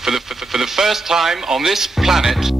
for the, for the, first time on this planet.